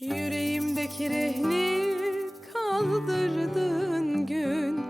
Yüreğimdeki rehni kaldırdığın gün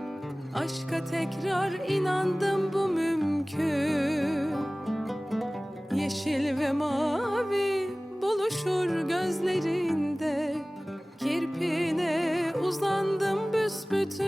Aşka tekrar inandım bu mümkün. Yeşil ve mavi buluşur gözlerinde Kirpine uzandım büsbütün.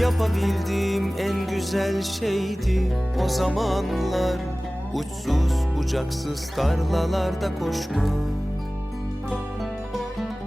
Yapabildiğim en güzel şeydi o zamanlar Uçsuz bucaksız tarlalarda koşmak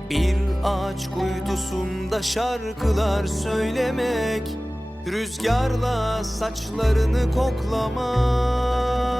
Bir ağaç kuytusunda şarkılar söylemek Rüzgarla saçlarını koklamak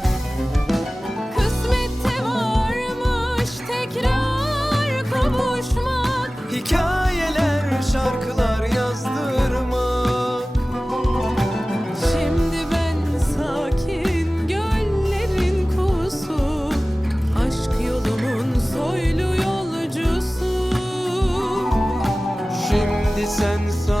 Sen sakin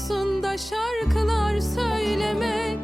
kuytusunda şarkılar söylemek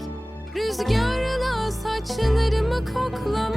Rüzgarla saçlarımı koklamak.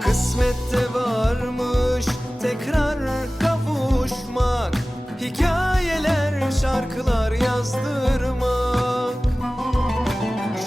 Kısmette varmış tekrar kavuşmak Hikayeler, şarkılar yazdırmak.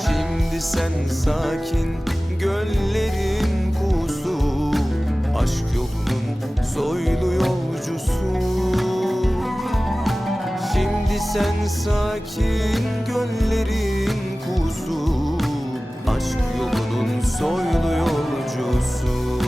Şimdi sen sakin göllerin Şimdi sen sakin göllerin kuzu Aşk yolunun soylu yolcusu.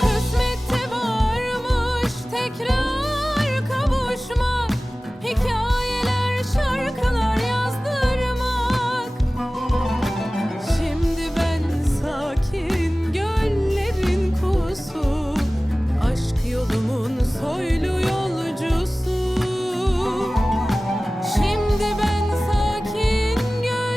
Kısmette varmış tekrar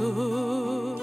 yolcusu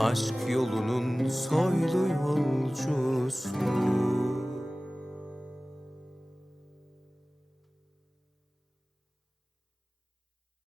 Aşk yolunun soylu yolcusu.